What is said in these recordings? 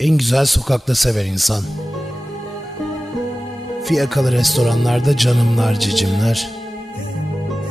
en güzel sokakta sever insan. Fiyakalı restoranlarda canımlar cicimler.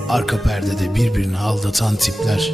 Arka perdede birbirini aldatan tipler.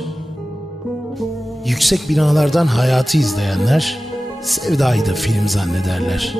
Yüksek binalardan hayatı izleyenler sevdayı da film zannederler.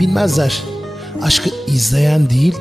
Bilmezler aşkı izleyen değil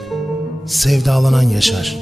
sevdalanan yaşar.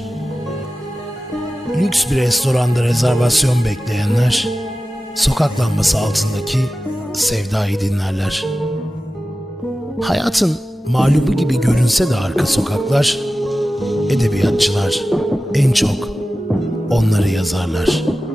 Lüks bir restoranda rezervasyon bekleyenler sokak lambası altındaki sevdayı dinlerler. Hayatın mağlubu gibi görünse de arka sokaklar, edebiyatçılar en çok onları yazarlar.''